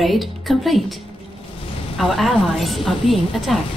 Upgrade complete. Our allies are being attacked.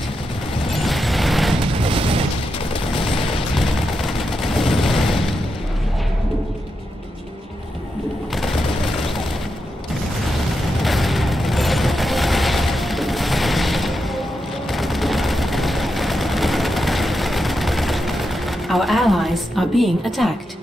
Our allies are being attacked.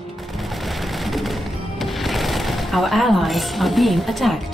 Our allies are being attacked.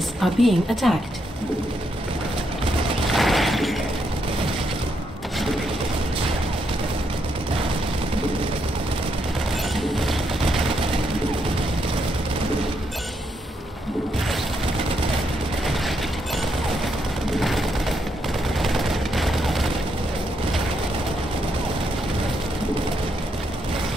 Allies are being attacked.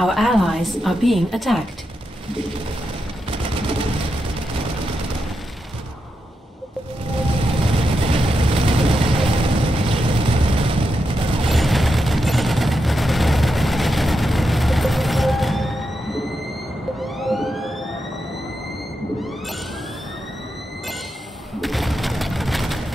Our allies are being attacked.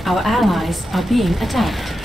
Our allies are being attacked.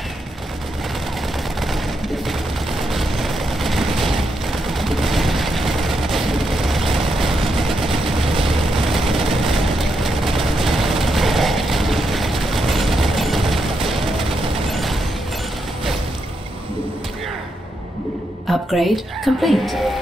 Upgrade complete.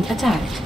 Being attacked.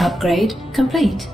Upgrade complete.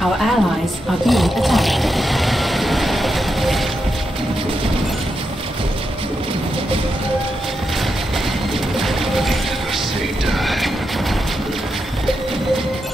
Our allies are being attacked.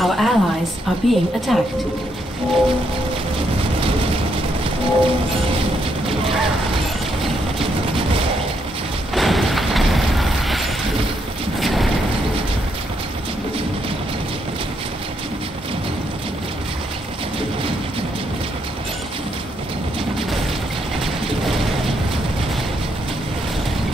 Our allies are being attacked.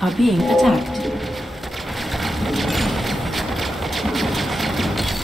Are being attacked.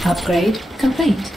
Upgrade complete.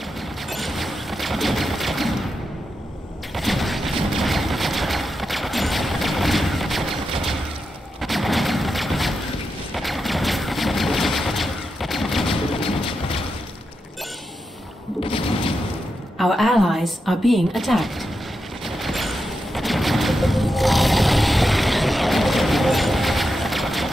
Our allies are being attacked.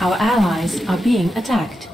Our allies are being attacked.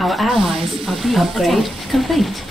Our allies are being Upgrade attacked. complete.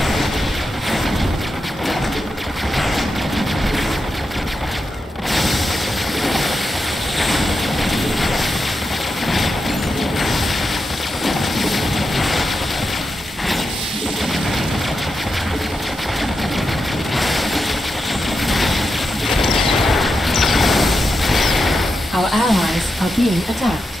Our allies are being attacked.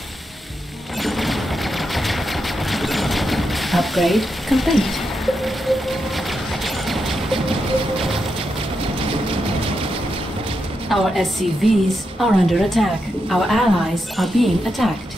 Upgrade complete. Our SCVs are under attack. Our allies are being attacked.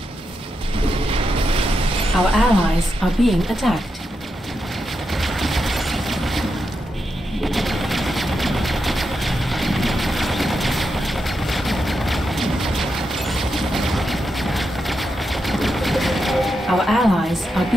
Our allies are being attacked.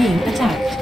Allies are being attacked.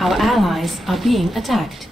Our allies are being attacked.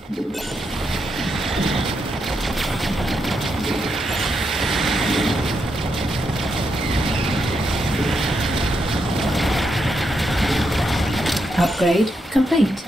Upgrade complete.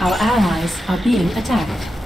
Our allies are being attacked.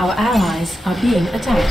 Our allies are being attacked.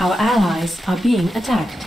Our allies are being attacked.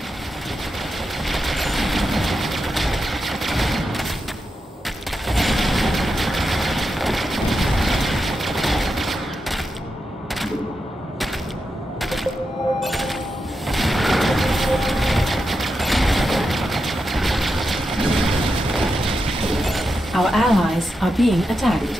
Our allies are being attacked.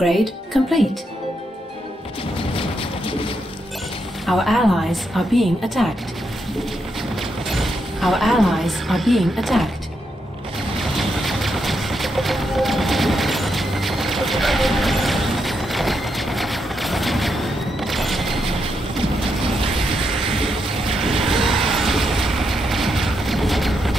Upgrade complete. Our allies are being attacked. Our allies are being attacked.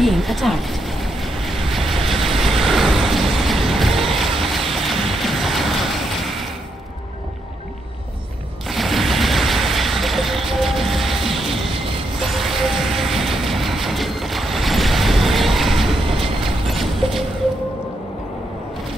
Being attacked.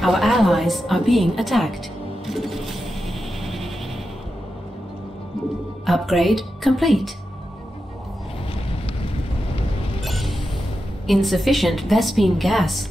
Our allies are being attacked. Insufficient Vespene gas.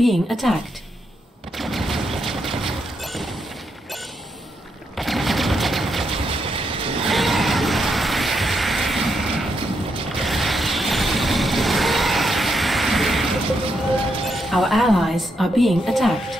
Being attacked. Our allies are being attacked.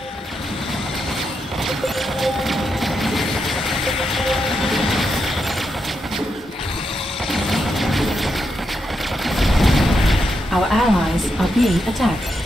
Our allies are being attacked.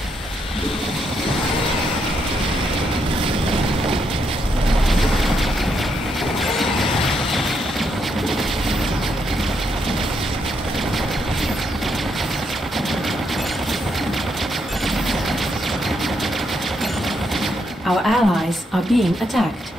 Our allies are being attacked.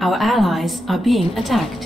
Our allies are being attacked.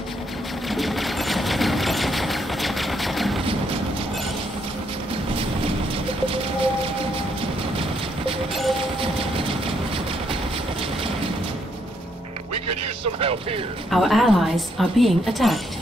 We could use some help here. Our allies are being attacked.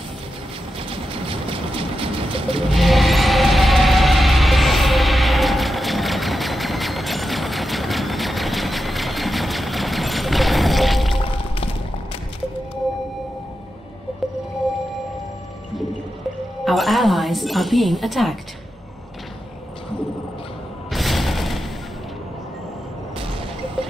Being attacked.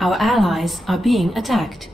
Our allies are being attacked.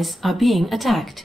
Allies are being attacked.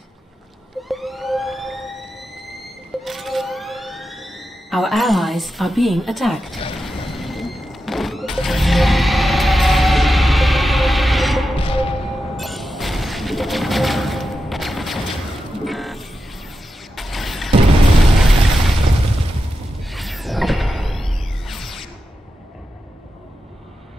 Our allies are being attacked.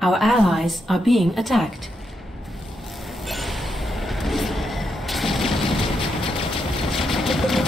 Our allies are being attacked. Thank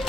you.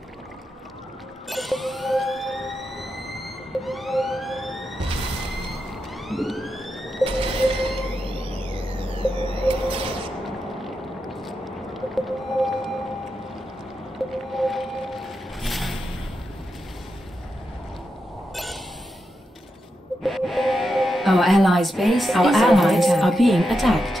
being attacked.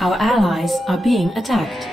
Our allies are being attacked.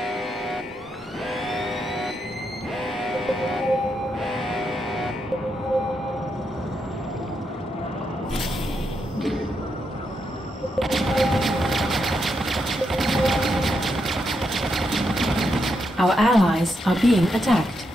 Our allies are being attacked.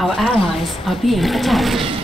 Our allies are being attacked.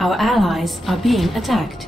Our allies are being attacked.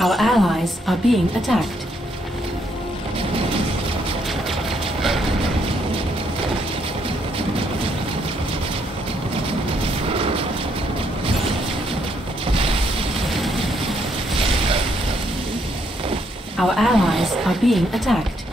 Our allies are being attacked. Our allies are being attacked.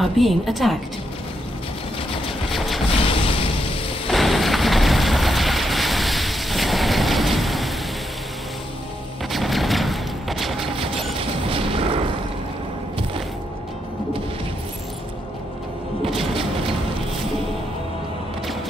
Are being attacked.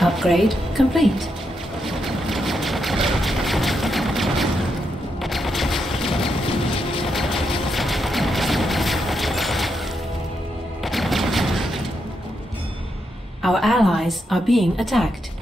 Upgrade complete. Are being attacked.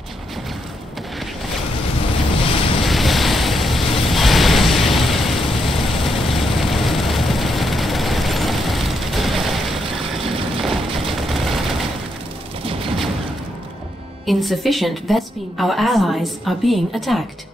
Insufficient Vespene. Our allies are being attacked.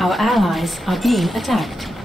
Our allies are being attacked.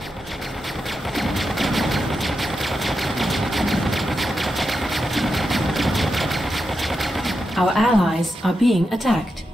Our allies are being attacked.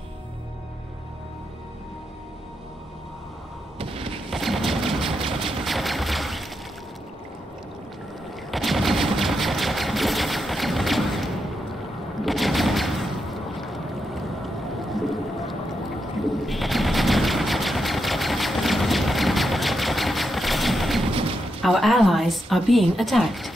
Our allies are being attacked.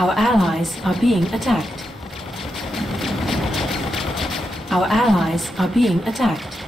Our allies are being attacked. Our allies are being attacked.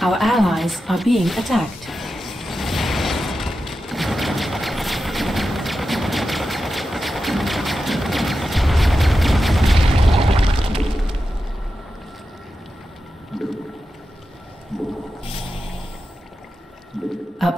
Our allies are being attacked.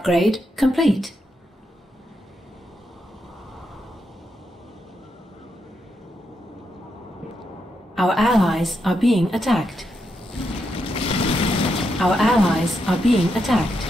Upgrade complete. Our allies are being attacked. Our allies are being attacked.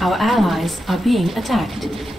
Our allies are being attacked.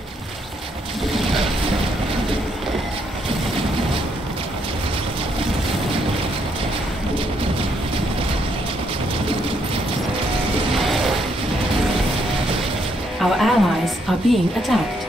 Allies are being attacked.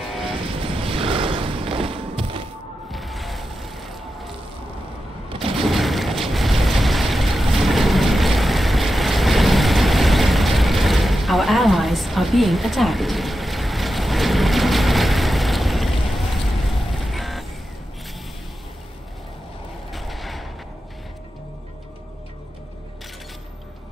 Our allies are being attacked.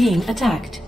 Being attacked.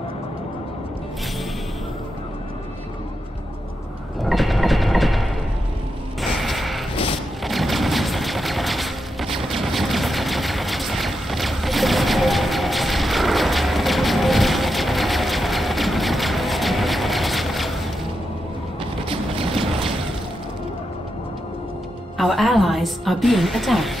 Are being attacked.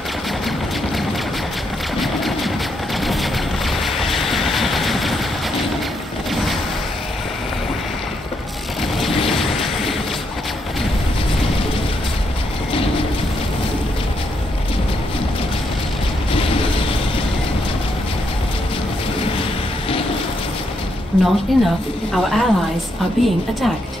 Not enough. Our allies are being attacked.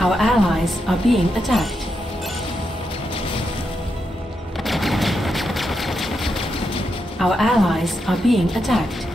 Our allies are being attacked. Our allies are being attacked.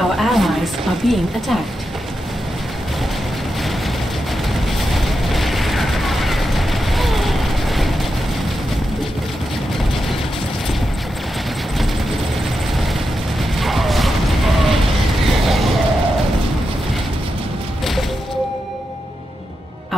Our allies are being attacked.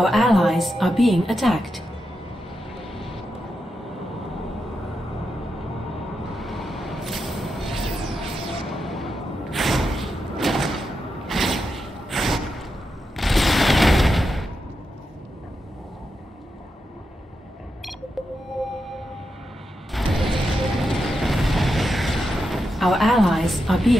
Our allies are being attacked.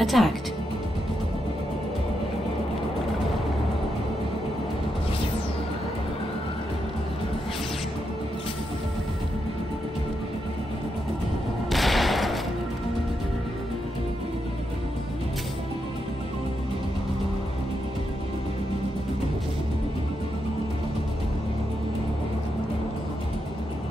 attack.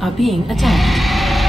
Are being attacked.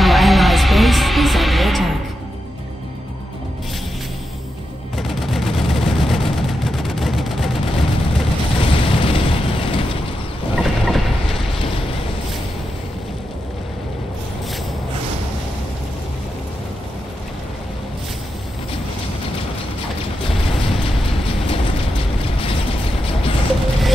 Our allies' base is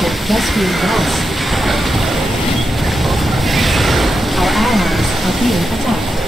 starship rescuing Ross. Our allies are being attacked.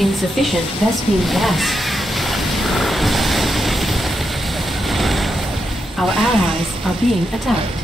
Insufficient Vespene gas. Our allies are being attacked.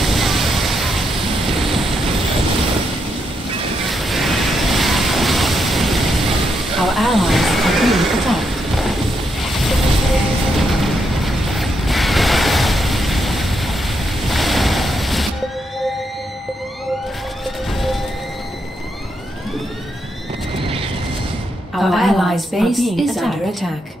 Allies' base is under attack.